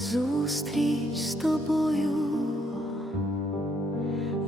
Зустріч з тобою,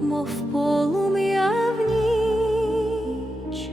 мов полум'я в ніч,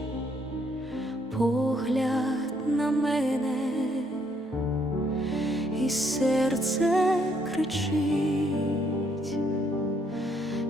погляд на мене, і серце кричить,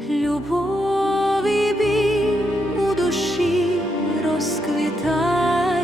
любов і біль у душі розквітає.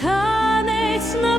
Танець на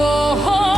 мов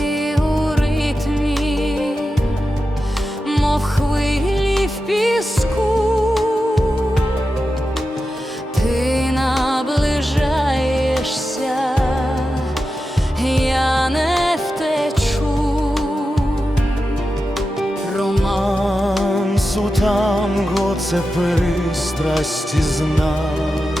Романсу танго це пристрасті знак,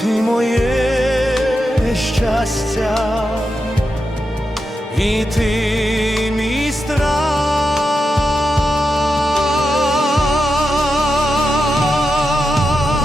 ти моє щастя, і ти мій страх.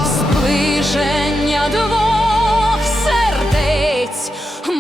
Зближення двох сердець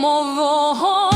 мового.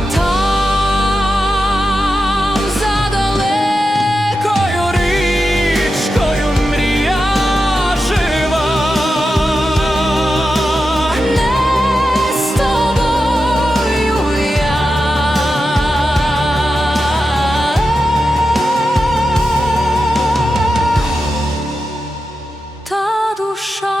shot.